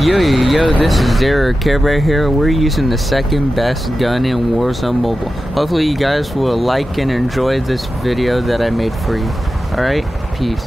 Yo, yo, yo, this is Derek right here. We're using the second best gun in Warzone Mobile. Hopefully you guys will like and enjoy this video that I made for you. Alright, peace.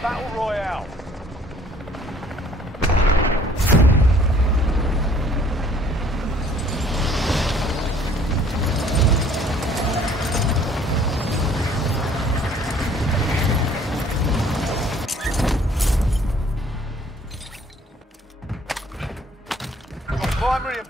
Battle Royale.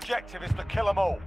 Objective is to kill them all.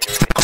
Here it is.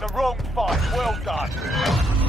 The wrong fight. Well done.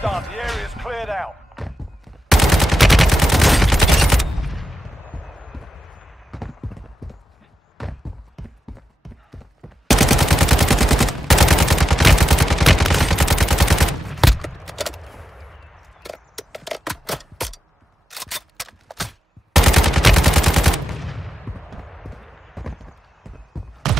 Done. The area's cleared out.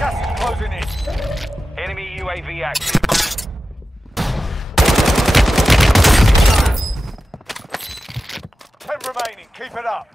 Gas is closing in. Enemy UAV active. Ten remaining. Keep it up.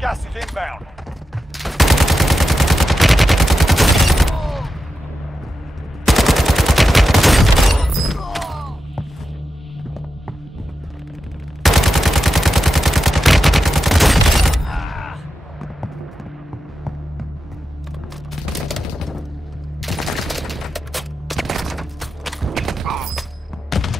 Gas is inbound.